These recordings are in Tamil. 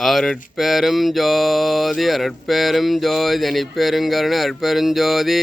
அருட்பெரும் ஜோதி அருட்பெரும் ஜோதி தனிப்பெருங்கருணை அருட்பெருஞ்சோதி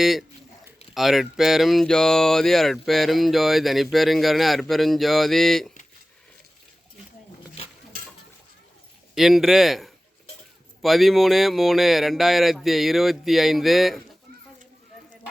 அருட்பெரும் ஜோதி. அருட்பெரும் ஜோதி தனிப்பெருங்கருணை அருட்பெருஞ்சோதி இன்று பதிமூணு மூணு ரெண்டாயிரத்தி இருபத்தி ஐந்து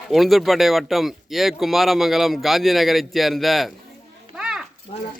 உளுந்தூர்பேட்டை வட்டம் ஏ. குமாரமங்கலம் காந்தி நகரைச் சேர்ந்த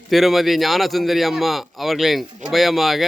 திருமதி ஞானசுந்தரி அம்மா அவர்களின் உபயமாக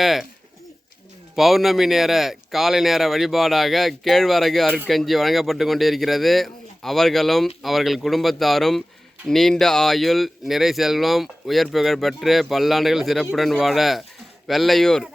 பௌர்ணமி நேர காலை நேர வழிபாடாக கேழ்வரகு அருட்கஞ்சி வழங்கப்பட்டு கொண்டிருக்கிறது. அவர்களும் அவர்கள் குடும்பத்தாரும் நீண்ட ஆயுள் நிறை செல்வம் உயர் புகழ் பெற்று பல்லாண்டுகள் சிறப்புடன் வாழ வெள்ளையூர்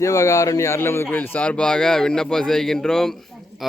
ஜீவகாரணி அருளமது கோயில் சார்பாக விண்ணப்பம் செய்கின்றோம்.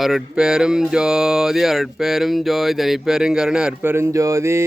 அருட்பெரும் ஜோதி அருட்பெரும் ஜோதி தனிப்பெருங்கருணை அருட்பெருஞ்சோதி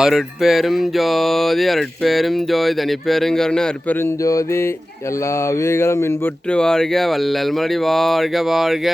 அருட்பெரும் ஜோதி அருட்பெரும் ஜோதி தனிப்பெருங்கருணை அருட்பெருஞ்சோதி எல்லா உயிர்களும் இன்புற்று வாழ்க வல்லல் மறுபடி வாழ்க வாழ்க.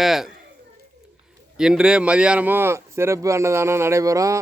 இன்று மதியானமும் சிறப்பு அன்னதானம் நடைபெறும்.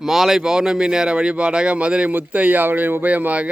மாலை பௌர்ணமி நேர வழிபாடாக மதுரை முத்தையா அவர்களின் உபயமாக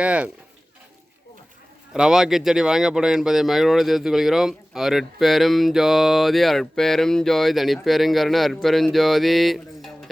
ரவா கிச்சடி வழங்கப்படும் என்பதை மகிழ்வோடு தெரிவித்துக் கொள்கிறோம். அருட்பெரும் ஜோதி அருட்பெரும் ஜோதி தனிப்பெருங்கருணை அருட்பெருஞ்சோதி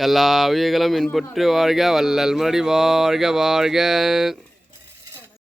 எல்லா உயிர்களும் இன்புற்று வாழ்க வல்லல் மலடி வாழ்க வாழ்க.